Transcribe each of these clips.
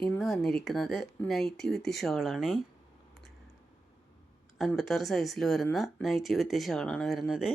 ഇന്ന് വന്നിരിക്കുന്നത് നൈറ്റി വിത്ത് ഷോളാണേ അൻപത്താറ് സൈസിൽ വരുന്ന നൈറ്റി വിത്ത് ഷോളാണ് വരുന്നത്.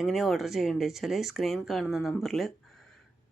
എങ്ങനെ ഓർഡർ ചെയ്യേണ്ടത് വെച്ചാൽ സ്ക്രീൻ കാണുന്ന നമ്പറിൽ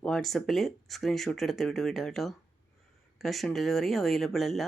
വാട്സപ്പിൽ സ്ക്രീൻഷോട്ട് എടുത്ത് വിട്ട് വിടുക കേട്ടോ ക്യാഷ് ഓൺ ഡെലിവറി അവൈലബിൾ അല്ല.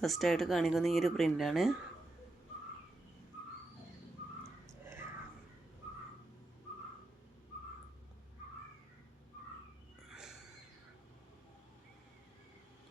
ഫസ്റ്റായിട്ട് കാണിക്കുന്ന ഈ ഒരു പ്രിന്റാണ്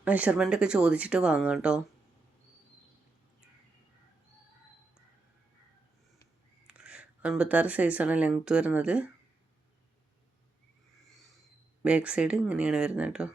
മെഷർമെന്റ് ഒക്കെ ചോദിച്ചിട്ട് വാങ്ങാം കേട്ടോ. അൻപത്താറ് സൈസാണ് ലെങ്ത്ത് വരുന്നത്. ബാക്ക് സൈഡ് ഇങ്ങനെയാണ് വരുന്നത് കേട്ടോ.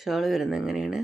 ഷോൾ വരുന്നത് എങ്ങനെയാണ്?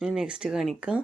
ഇനി നെക്സ്റ്റ് കാണിക്കാം.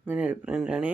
അങ്ങനെ ഒരു പ്രിന്റാണേ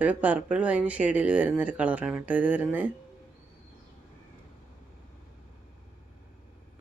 ഒരു പർപ്പിൾ വൈൻ ഷെയ്ഡിൽ വരുന്നൊരു കളറാണ് കേട്ടോ ഇത് വരുന്നത്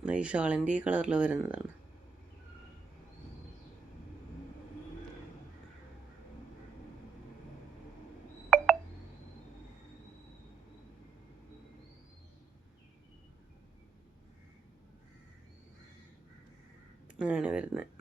ഈ ഷാളിന്റെ ഈ കളറിൽ വരുന്നതാണ്. അങ്ങനെ വരുന്നത്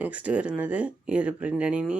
നെക്സ്റ്റ് വരുന്നത് ഈ ഒരു പ്രിന്റാണ് ഇനി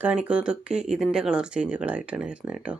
കാണിക്കുന്നതൊക്കെ ഇതിന്റെ കളർ ചേഞ്ചുകളായിട്ടാണ് വരുന്നത് കേട്ടോ.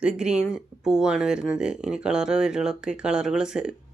ഇത് ഗ്രീൻ പൂവാണ് വരുന്നത്. ഇനി കളർ വരുകളൊക്കെ കളറുകൾ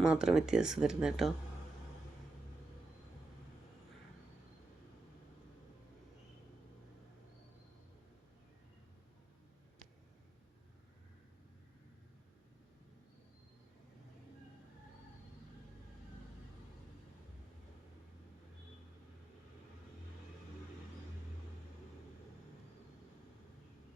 മാത്രം വ്യത്യാസം വരുന്നത് കേട്ടോ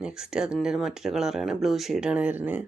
നെക്സ്റ്റ് അതിന്റെ മറ്റൊരു കളറാണ് ബ്ലൂ ഷെയ്ഡാണ് വരുന്നത്.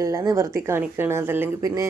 എല്ലാം നിവർത്തി കാണിക്കണം. അതല്ലെങ്കിൽ പിന്നെ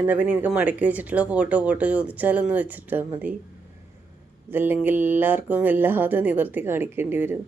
എന്താ പിന്നെ എനിക്ക് മടക്കി വെച്ചിട്ടുള്ള ഫോട്ടോ ഫോട്ടോ ചോദിച്ചാലൊന്ന് വെച്ചിട്ടാൽ മതി. അതല്ലെങ്കിൽ എല്ലാവർക്കും എല്ലാതും നിവർത്തി കാണിക്കേണ്ടി വരും.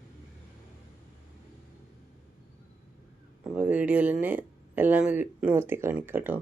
അപ്പോൾ വീഡിയോയിൽ തന്നെ എല്ലാം നിവർത്തി കാണിക്കാം കേട്ടോ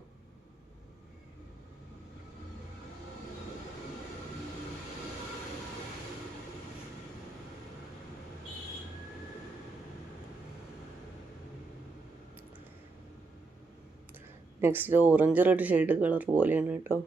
next orange red shade colour പോലെയാണ് കേട്ടോ.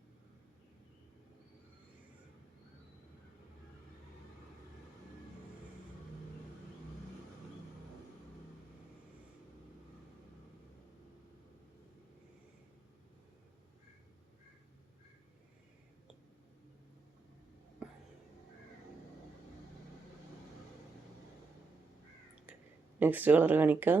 നെക്സ്റ്റ് കളർ കാണിക്കാം.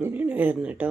ഇങ്ങനെയാണ് വരുന്നത് കേട്ടോ.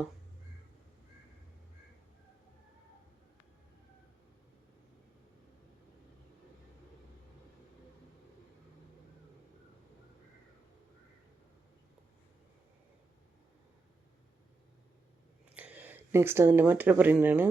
നെക്സ്റ്റ് അതിന്റെ മറ്റൊരു പ്രിന്റാണ്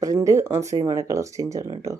പ്രിന്റ് ഓൺ സെയിമാണ് കളർ ചേഞ്ച് ആണ് കേട്ടോ.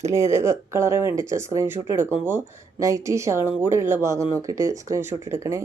ഇതിൽ ഏത് കളറ് വേണ്ടിച്ച സ്ക്രീൻഷോട്ട് എടുക്കുമ്പോൾ നൈറ്റി ഷാളും കൂടെ ഉള്ള ഭാഗം നോക്കിയിട്ട് സ്ക്രീൻഷോട്ട് എടുക്കണേ.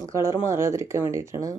കളർ മാറാതിരിക്കാൻ വേണ്ടിയിട്ടാണ്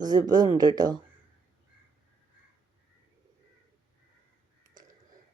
സിബ് ഉണ്ട് കേട്ടോ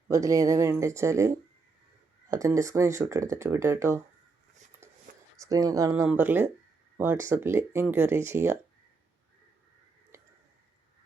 അപ്പോൾ ഇതിലേതാ വേണ്ടത് വെച്ചാൽ അതിന്റെ സ്ക്രീൻഷോട്ട് എടുത്തിട്ട് വിടുക കേട്ടോ. സ്ക്രീനിൽ കാണുന്ന നമ്പറിൽ വാട്സപ്പിൽ എൻക്വയറി ചെയ്യുക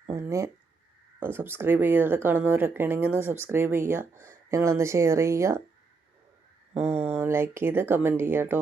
പിന്നെ സബ്സ്ക്രൈബ് ചെയ്യാതെ കാണുന്നവരൊക്കെ ആണെങ്കിൽ ഒന്ന് സബ്സ്ക്രൈബ് ചെയ്യുക ഞങ്ങളൊന്ന് ഷെയർ ചെയ്യുക ലൈക്ക് ചെയ്ത് കമന്റ് ചെയ്യുക കേട്ടോ.